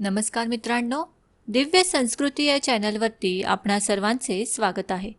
नमस्कार मित्रांनो दिव्य संस्कृती या चॅनलवरती आपणा सर्वांचे स्वागत आहे.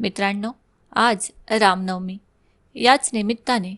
मित्रांनो आज रामनवमी. याच निमित्ताने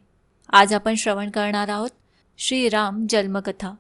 आज आपण श्रवण करणार आहोत श्रीराम जन्मकथा.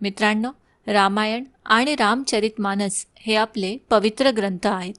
मित्रांनो रामायण आणि रामचरितमानस हे आपले पवित्र ग्रंथ आहेत.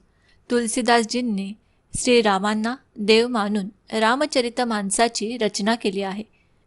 तुलसीदासजींनी श्रीरामांना देव मानून रामचरित माणसाची रचना केली आहे.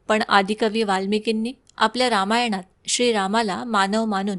पण आदिकवी वाल्मिकींनी आपल्या रामायणात श्रीरामाला मानव मानून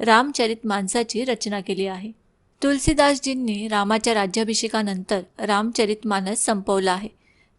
रामचरित मानसाची रचना केली आहे. तुलसीदासजींनी रामाच्या राज्याभिषेकानंतर रामचरित मानस संपवला आहे.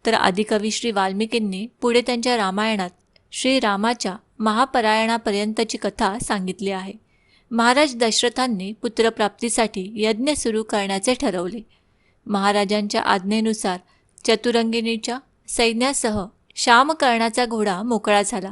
तर आदिकवी श्री वाल्मिकींनी पुढे त्यांच्या रामायणात श्रीरामाच्या महापरायणापर्यंतची कथा सांगितली आहे. महाराज दशरथांनी पुत्रप्राप्तीसाठी यज्ञ सुरू करण्याचे ठरवले. महाराजांच्या आज्ञेनुसार चतुरंगिणीच्या सैन्यासह श्यामकर्णाचा घोडा मोकळा झाला.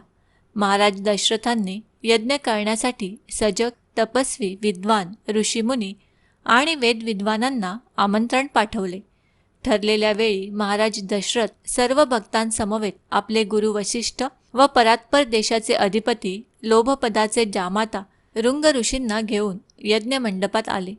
महाराज दशरथांनी यज्ञ करण्यासाठी सजग तपस्वी विद्वान ऋषीमुनी आणि वेदविद्वानांना आमंत्रण पाठवले. ठरलेल्या वेळी महाराज दशरथ सर्व भक्तांसमवेत आपले गुरु वशिष्ठ व परात्पर देशाचे अधिपती लोभपदाचे जामाता रुंग ऋषींना घेऊन यज्ञ मंडपात आले.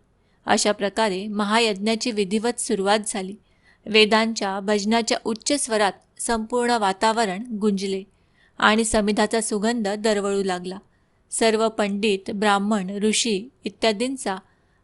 अशा प्रकारे महायज्ञाची विधिवत सुरुवात झाली. वेदांच्या भजनाच्या उच्च स्वरात संपूर्ण वातावरण गुंजले. आणि समिधाचा सुगंध दरवळू लागला. सर्व पंडित ब्राह्मण ऋषी इत्यादींचा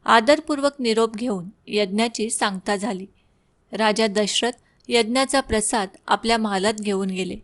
आदरपूर्वक निरोप घेऊन यज्ञाची सांगता झाली. राजा दशरथ यज्ञाचा प्रसाद आपल्या महालात घेऊन गेले.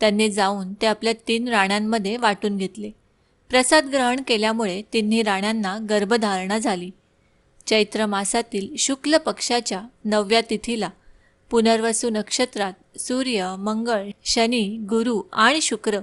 त्यांनी जाऊन ते आपल्या तीन राण्यांमध्ये वाटून घेतले. प्रसाद ग्रहण केल्यामुळे तिन्ही राण्यांना गर्भधारणा झाली. चैत्र मासातील शुक्ल पक्षाच्या नवव्या तिथीला पुनर्वसू नक्षत्रात सूर्य मंगळ शनी गुरु आणि शुक्र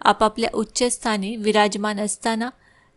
आपापल्या उच्चस्थानी विराजमान असताना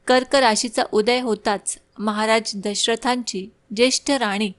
कर्क राशीचा उदय होताच महाराज दशरथांची ज्येष्ठ राणी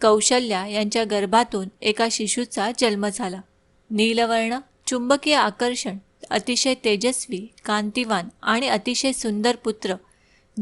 कौशल्या यांच्या गर्भातून एका शिशूचा जन्म झाला. नीलवर्ण चुंबकीय आकर्षण अतिशय तेजस्वी कांतिवान आणि अतिशय सुंदर पुत्र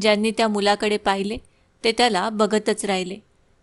ज्यांनी त्या मुलाकडे पाहिले ते त्याला बघतच राहिले.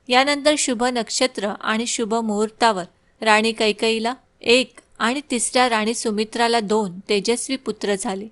यानंतर शुभ नक्षत्र आणि शुभ मुहूर्तावर राणी कैकईला एक आणि तिसऱ्या राणी सुमित्राला दोन तेजस्वी पुत्र झाले.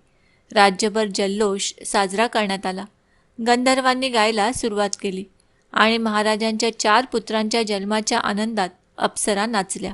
राज्यभर जल्लोष साजरा करण्यात आला. गंधर्वांनी गायला सुरुवात केली आणि महाराजांच्या चार पुत्रांच्या जन्माच्या आनंदात अप्सरा नाचल्या.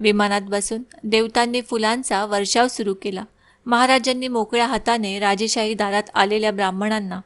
विमानात बसून देवतांनी फुलांचा वर्षाव सुरू केला. महाराजांनी मोकळ्या हाताने राजेशाही दारात आलेल्या ब्राह्मणांना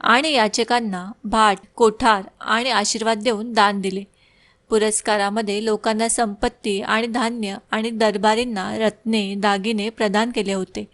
आणि याचकांना भाट कोठार आणि आशीर्वाद देऊन दान दिले. पुरस्कारामध्ये लोकांना संपत्ती आणि धान्य आणि दरबारींना रत्ने दागिने प्रदान केले होते.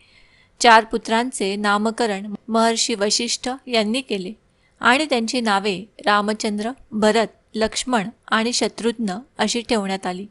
चार पुत्रांचे नामकरण महर्षी वशिष्ठ यांनी केले आणि त्यांची नावे रामचंद्र भरत लक्ष्मण आणि शत्रुघ्न अशी ठेवण्यात आली.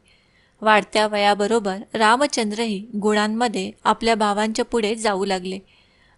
वाढत्या वयाबरोबर रामचंद्रही गुणांमध्ये आपल्या भावांच्या पुढे जाऊ लागले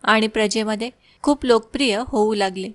आणि प्रजेमध्ये खूप लोकप्रिय होऊ लागले.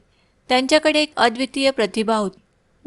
त्यांच्याकडे एक अद्वितीय प्रतिभा होती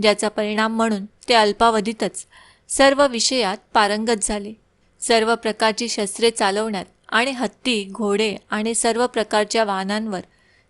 ज्याचा परिणाम म्हणून ते अल्पावधीतच सर्व विषयात पारंगत झाले. सर्व प्रकारची शस्त्रे चालवण्यात आणि हत्ती घोडे आणि सर्व प्रकारच्या वाहनांवर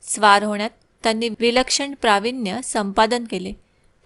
स्वार होण्यात त्यांनी विलक्षण प्रावीण्य संपादन केले.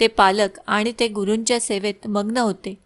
ते पालक आणि ते गुरूंच्या सेवेत मग्न होते.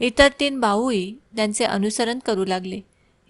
इतर तीन भाऊही त्यांचे अनुसरण करू लागले.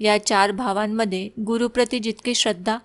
या चार भावांमध्ये गुरुप्रती जितकी श्रद्धा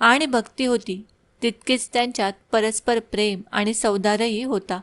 आणि भक्ती होती तितकीच त्यांच्यात परस्पर प्रेम आणि सौदारही होता.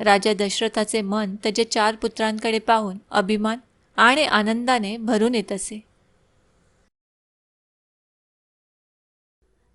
राजा दशरथाचे मन त्याच्या चार पुत्रांकडे पाहून अभिमान आणि आनंदाने भरून येत असे.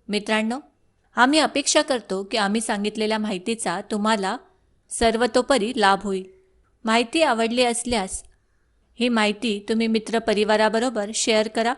मित्रांनो आम्ही अपेक्षा करतो की आम्ही सांगितलेल्या माहितीचा तुम्हाला सर्वतोपरी लाभ होईल. माहिती आवडली असल्यास ही माहिती तुम्ही मित्रपरिवाराबरोबर शेअर करा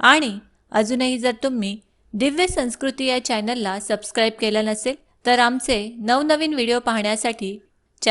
आणि अजूनही जर तुम्ही दिव्य संस्कृती या चॅनलला सबस्क्राईब केलं नसेल तर आमचे नवनवीन व्हिडिओ पाहण्यासाठी